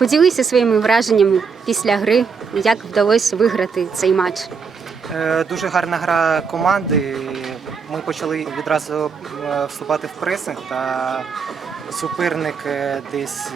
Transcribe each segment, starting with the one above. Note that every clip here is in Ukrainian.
Поділися своїми враженнями після гри, як вдалося виграти цей матч. Е, Дуже гарна гра команди. Ми почали відразу е, вступати в пресинг, та суперник е, десь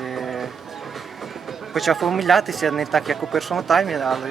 почав помилятися не так, як у першому таймі, але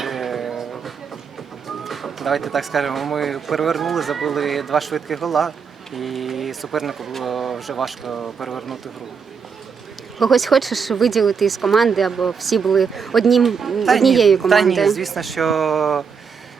давайте так скажемо, ми перевернули, забили два швидкі гола, і супернику було вже важко перевернути гру. Когось хочеш виділити із команди, або всі були однім, Та однією ні, командою? Та ні, звісно, що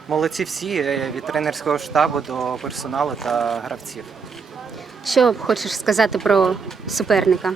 молодці всі е, від тренерського штабу до персоналу та гравців. Що хочеш сказати про суперника?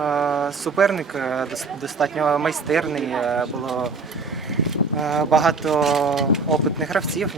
Е, Суперник е, достатньо майстерний, було багато опитних гравців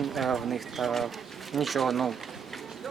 в них та нічого, ну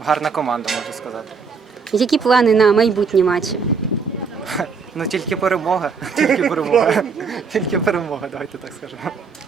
гарна команда, можу сказати. Які плани на майбутні матчі? Ну тільки перемога, тільки перемога, тільки перемога, давайте так скажемо.